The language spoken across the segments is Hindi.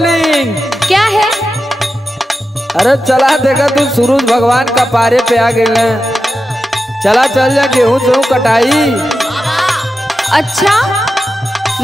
डार्लिंग क्या है? अरे चला देखा तू सूरज भगवान का पारे पे आ गई चला चल जा गेहूँ गेहूँ कटाई। अच्छा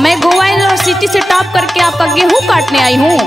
मैं गोवा यूनिवर्सिटी से टॉप करके आपका गेहूँ काटने आई हूँ।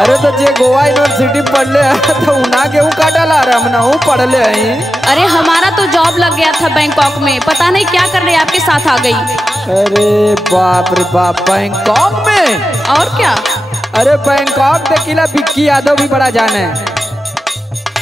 अरे तो जे गोवा यूनिवर्सिटी पढ़ ले तो उना गेहूँ काटा ला रहा हमना हूँ पढ़ ले आई अरे हमारा तो जॉब लग गया था बैंकॉक में पता नहीं क्या कर रहे आपके साथ आ गई। अरे बाप रे बाप बैंकॉक में? और क्या? अरे बैंकॉक देखिला बिक्की यादव भी बड़ा जाने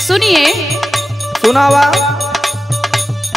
सुनिए। सुनावा।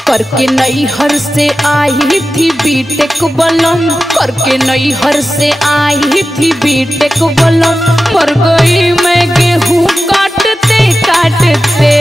करके नई हर से आई थी बीटेक बलम करके नई हर से आई थी बीटेक बलम पर गई मैं गेहूँ काटते काटते।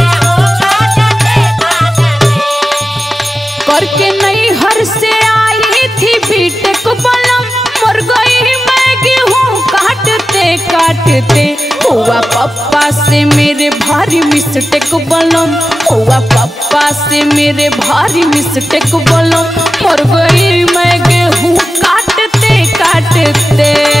काटते। हुआ पप्पा से मेरे भारी मिस्टेक बलम हुआ पप्पा से मेरे भारी मिस्टेक बलम और गई मैं गेहूँ काटते काटते।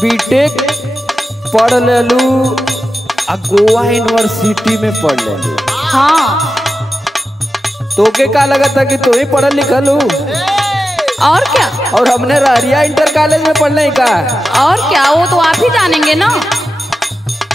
बीटेक पढ़ लेलू आ गोवा यूनिवर्सिटी में पढ़ लेलू हाँ। तोके का लगा था कि तू ही पढ़ल लिखल हूँ और क्या? और हमने रहरिया इंटर कॉलेज में पढ़ने का? और क्या? वो तो आप ही जानेंगे ना।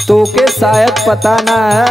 तोके शायद पता ना है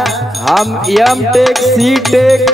हम एम टेक सी टेक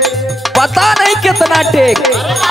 पता नहीं कितना टेक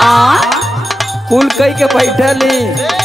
आ कुल कई के बैठली।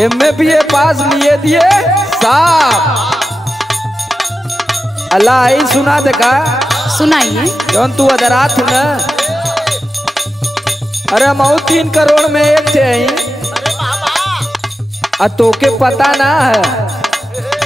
एम ए बी ए पास लिए दिए साफ़ अल्लाह ही सुना देखा। सुनाइए। जौन तू अदरात ना अरे मऊ तीन करोड़ में एक थे आ तोके पता ना है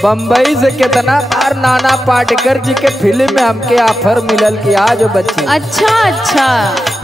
बम्बई से कितना बार नाना पाटेकर जी के फ़िल्म में हमके ऑफ़र मिलल कि आज बच्चे। अच्छा अच्छा।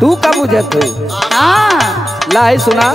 तू का बुझत हो। हाँ लाई सुना।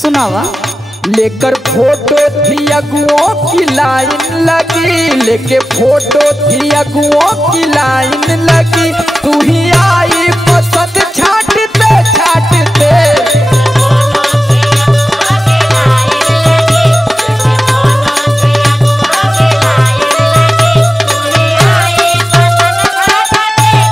सुनावा। लेकर फ़ोटो थी अगुओं की लाइन लगी। लेके फ़ोटो थी अगुओं की लाइन लगी। तू ही आई पसंद छाटते छाटते।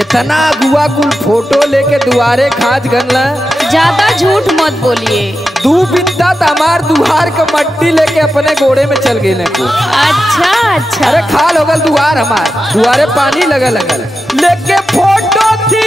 इतना अगुआ कुल फ़ोटो लेके दुआरे खाज गनला। ज़्यादा झूठ मत बोलिए। दू बित्ता त हमार दुहार के मट्टी लेके अपने घोड़े में चल गए अच्छा अच्छा। अरे खाल हो गल दुआर हमार। दुआरे पानी लगल लगल। लेके फ़ोटो थी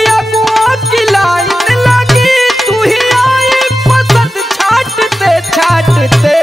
की लाइन लगी। तू ही आई पसंद छाटते छाटते।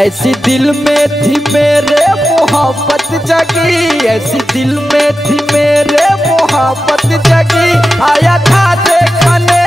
ऐसी दिल में थी मेरे मोहब्बत। जगी ऐसी दिल में थी मेरे मोहब्बत जगी। आया था देखने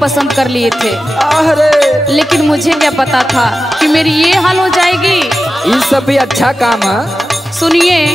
पसंद कर लिए थे। लेकिन मुझे क्या पता था कि मेरी ये हाल हो जाएगी। ये सब भी अच्छा काम है? सुनिए।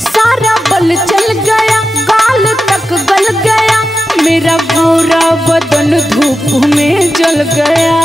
सारा बल चल गया गाल तक गल गया। मेरा गोरा बदन धूप में जल गया।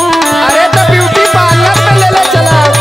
अरे तो ब्यूटी पार्लर में ले ले चला।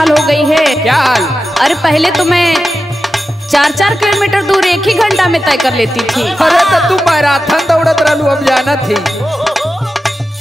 हाल हो गई है। क्या हाल? अरे पहले तो मैं चार चार किलोमीटर दूर एक ही घंटा में तय कर लेती थी। अरे तो तू मैराथन दौड़त रहलू हम जाना थी।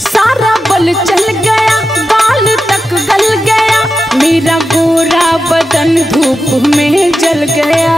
सारा बल चल गया बाल तक गल गया मेरा गोरा बदन धूप में जल गया।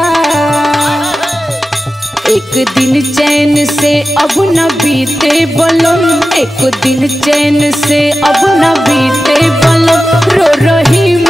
एक दिन चैन से अब न बीते बलम एक दिन चैन से अब न बीते बलम रो रही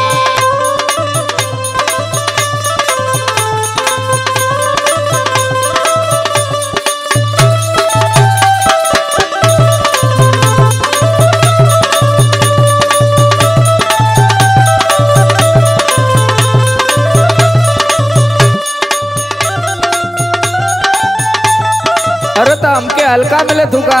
हल्का मिले थूका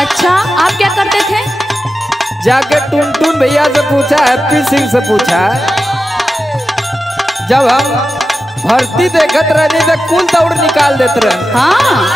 अच्छा आप क्या करते थे? जाके टुन टुन भैया से पूछा हैप्पी सिंह से पूछा। जब हम भर्ती देखत रहनी तो कुल दौड़ निकाल देते रहे। हाँ।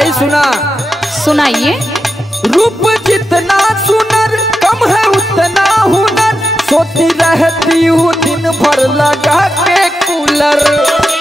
ही सुना। सुनाइए। रूप जितना सुनर कम है उतना हुनर। सोती रहती हूँ दिन भर लगा के कूलर।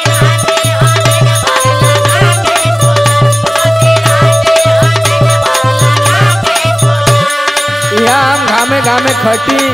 खटी।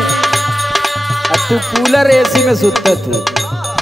तू कूलर एसी में सुतत तू।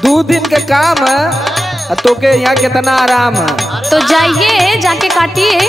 दो दिन के काम है आ तोके यहाँ कितना आराम है। तो जाइए जाके काटिए।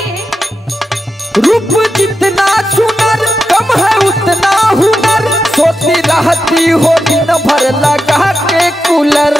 रूप जितना सुनर कम है उतना हुनर। सोती रहती हो दिन भर लगा के कूलर।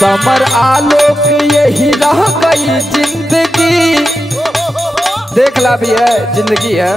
समर आलोक यही रह गई ज़िंदगी। देख ला भी है, ज़िंदगी है।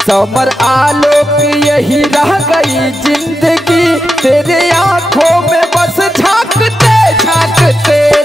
समर आलोक, यही रह गई ज़िंदगी। तेरे आँखों में बस झांकते झांकते।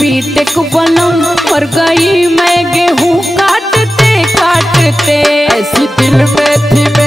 बीटेक बनम और गई मैं गेहूँ काटते काटते। ऐसी दिल में